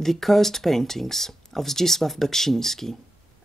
The Cursed Paintings of Zdzisław Beksiński.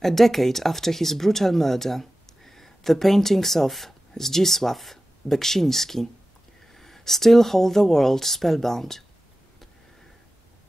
A decade after his brutal murder, the paintings of Zdzisław Beksiński still hold the world spellbound.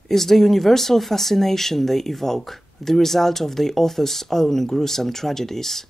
Is the universal fascination they evoke the result of the author's own gruesome tragedies?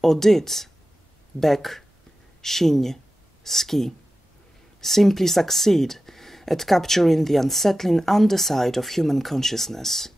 Or did Beck, Ski simply succeed at capturing the unsettling underside of human consciousness?